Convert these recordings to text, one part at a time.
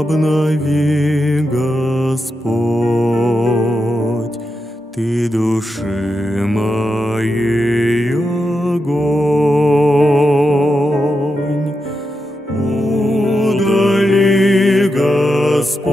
Обнови, Господь, Ты души моей огонь. Удали, Господь,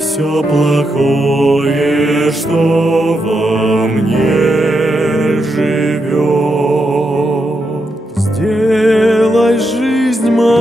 все плохое, что во мне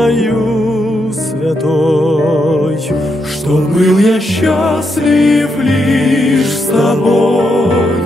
мою святой, что был я счастлив лишь с тобой.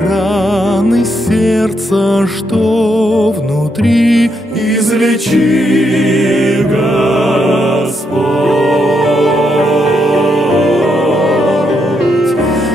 Раны сердца, что внутри, излечи, Господь.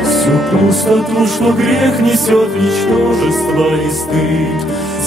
Всю пустоту, что грех несет, ничтожество и стыд,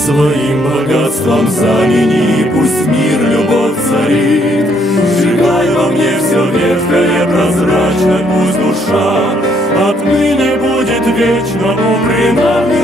Своим богатством замени, пусть мир будет вечно принадлежать.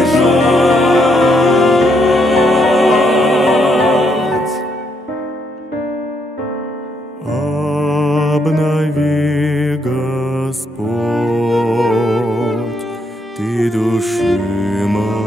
Обнови, Господь, Ты души моей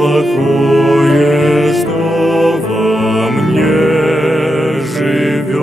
плохое, что во мне живет.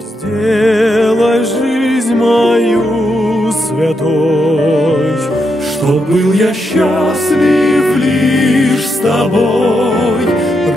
Сделай жизнь мою святой, что был я счастлив лишь с тобой.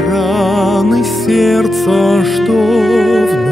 Раны сердца, что внутри,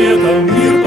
светом мир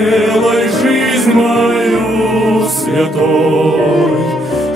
Сделай жизнь мою святой,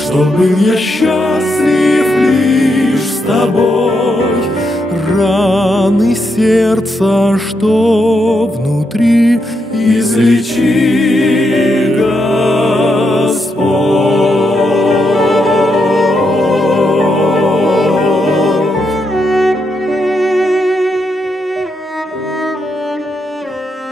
что был я счастлив лишь с тобой. Раны сердца, что внутри, излечи,